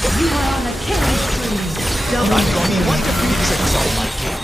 You are on a killing spree. Double I've got quite a few tricks on my kit.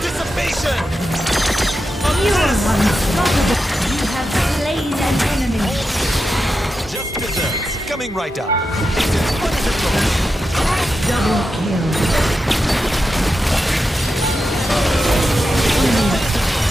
Dissipation! You are unstoppable. You have slain an enemy. Just desserts. Coming right up. Double kill.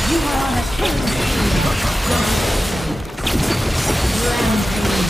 You are on a killing spree. Rampage.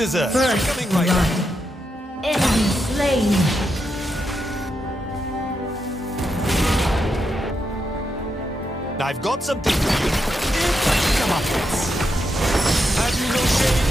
Just. First Coming right blood. Enemy slain. I've got something for you. Come up, Have you no shame?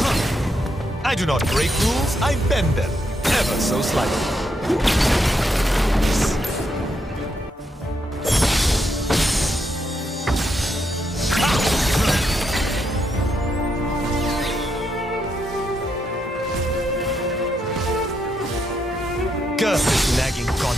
Huh. I do not break rules, I bend them. Ever so slightly.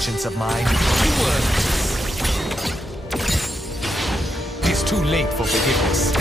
Conscience of mine. You earned. It's too late for forgiveness.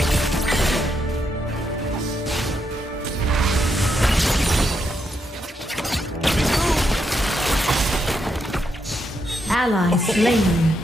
Ally slain.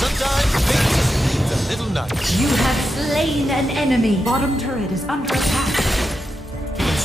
Sometimes fate just a little nudge. You have slain an enemy. Bottom turret is under attack.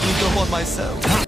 Sneak up on myself.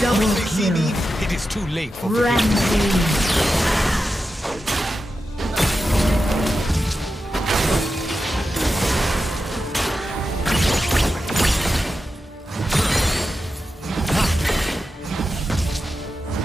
Double they see me, kill. it is too late for. Rampage.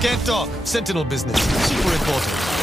Can't talk. Sentinel business. Super important.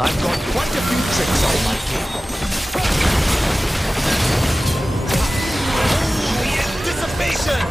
I've got a few tricks on my kit. Dissipation!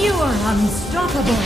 You are unstoppable.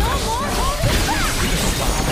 No more holding back!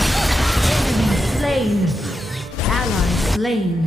Enemy slain. Ally slain.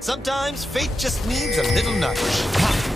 Sometimes fate just needs a little nudge.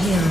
Kill.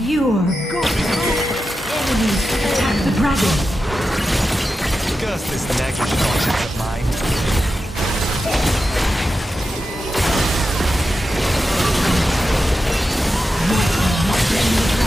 You are good. Enemies attack the dragon. Curse this nagging conscience of mine. Ally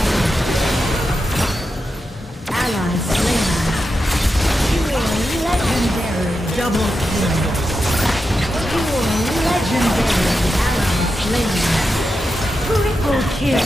kill.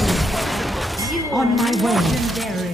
On my way. Legendary.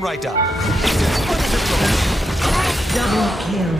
Right up. It's as fun as it goes. Double kill.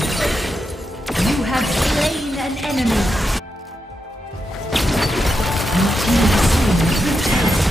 You have slain an enemy. Your team has slain the turret.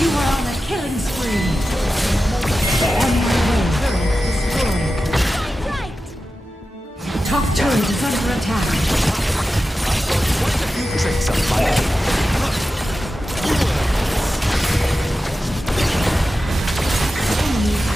You are on a killing spree. On my way. Turret destroyed. Top turret is under attack. Quite a few tricks up my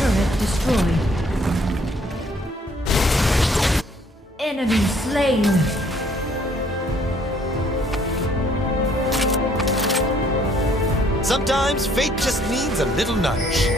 turret destroyed. Enemy slain. Sometimes fate just needs a little nudge.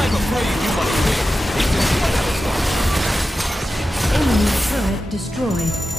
I'm afraid you must win. It's as fun as it goes. Enemy turret destroyed.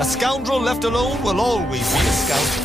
A scoundrel left alone will always be a scoundrel.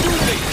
Too late.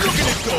Look at it go!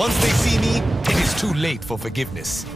Once they see me, it is too late for forgiveness.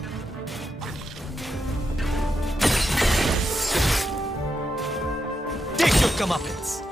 Your comeuppance!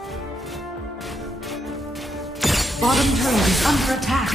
Bottom turret is under attack.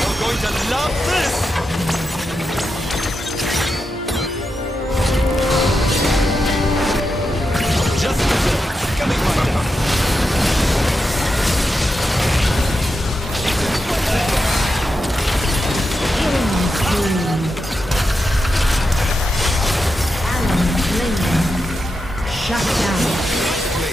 You're going to love this!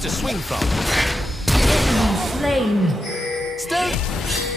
To swing from. Enemy slain. Still,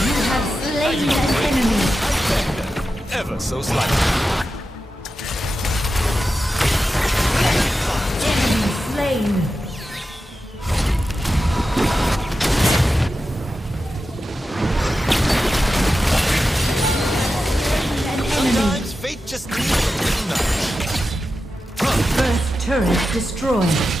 destroyed.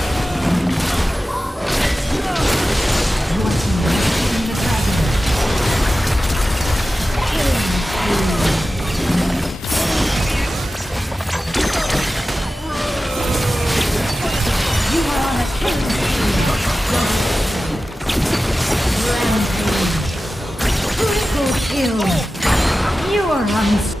You are unstoppable.